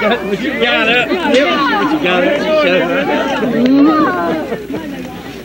got, what you got up. You got up. You.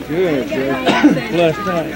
Good, good. Time.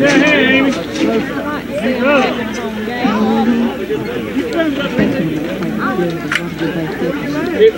Yeah, hey, Amy. Hey, brother. That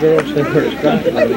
girl said her strike was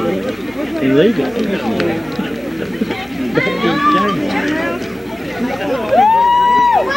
illegal.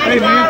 Hey, man.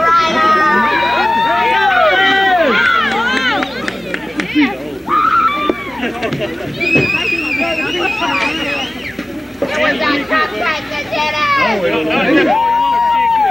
Oh, we don't know.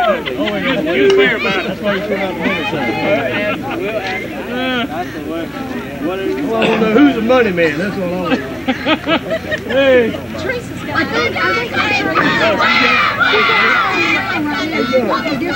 Oh, you fair about it. That's why you should not Well, I don't know who's the money man. That's what I want. Hey. I can't, I can't stand it. She loves it.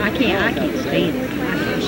I, I can't stand it. They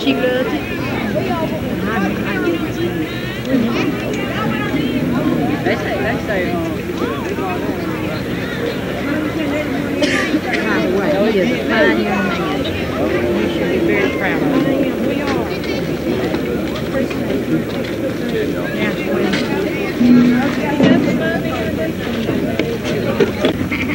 say, they say, by the way, he is a fine young man. You should be very proud of him.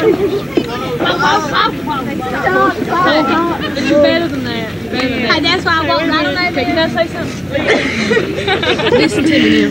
You're better than that. You're better than that. That's why I walked on over. Can I say something? Listen to me.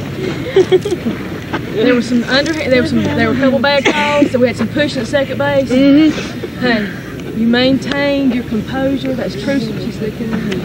There was some under. There was some. There were a couple bad calls. So we had some pushing at second base. Mm-hmm. Hey, you maintained your composure. That's true. She's looking at me.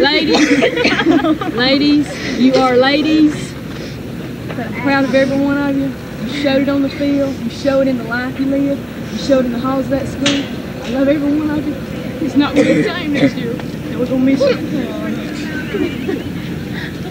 Ladies, ladies, you are ladies. I'm proud of every one of you. You showed it on the field. You showed it in the life you live. You showed it in the halls of that school. I love every one of you. It's not going to be the same next year. And we're going to miss you.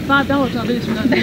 Five dollars, I'll this nothing.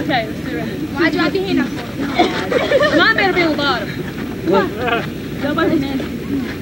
Okay, let's do it. Why'd you have to hit him? Mine better be on the bottom. Come on. Nobody nasty.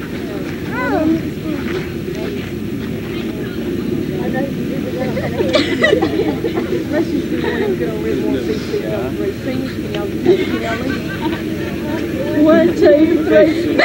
One, two, three.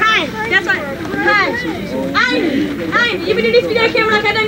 Hey, that's what. Hey, hey, hey, you been doing this video camera like I done your mama's?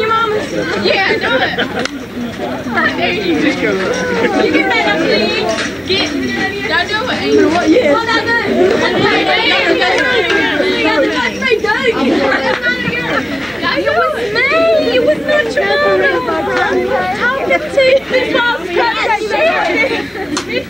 your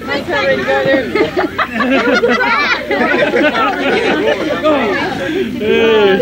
I can't really go in.